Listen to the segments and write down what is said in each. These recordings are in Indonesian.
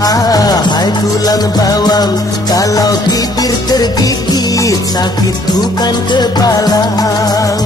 Ah, hai tulang bawang Kalau bibir tergigit Sakit bukan kepalang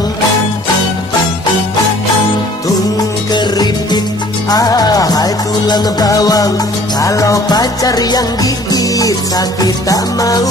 Tung keripik ah, hai tulang bawang Kalau pacar yang gigit Sakit tak mau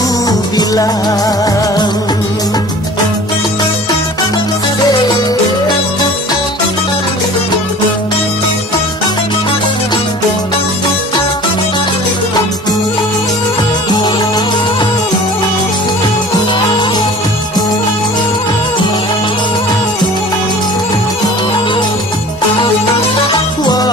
bilang.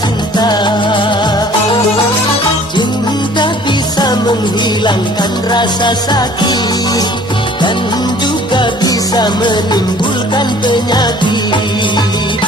Cinta. Cinta bisa menghilangkan rasa sakit Dan juga bisa menimbulkan penyakit.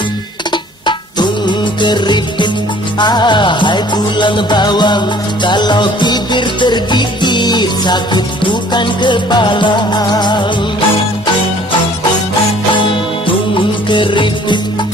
Tung keripit, ahai tulang bawang Kalau bibir tergigit sakit bukan kepala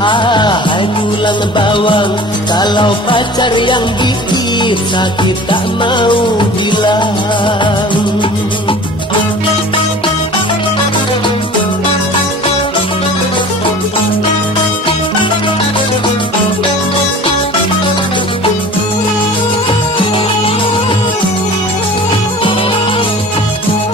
Ahai tulang bawang Kalau pacar yang gigit Sakit tak mau bilang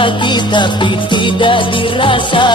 sakit tapi tidak dirasa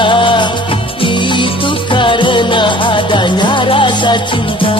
Itu karena adanya rasa cinta.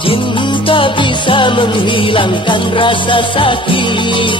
Cinta bisa menghilangkan rasa sakit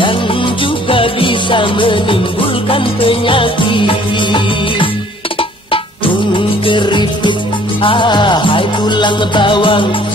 Dan juga bisa menimbulkan penyakit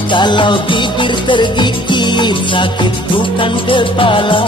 Kalau bibir tergigit sakit bukan kepala.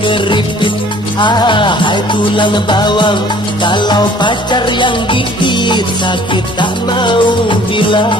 Keriput, ahai tulang bawang. Kalau pacar yang gigit sakit tak mau bilang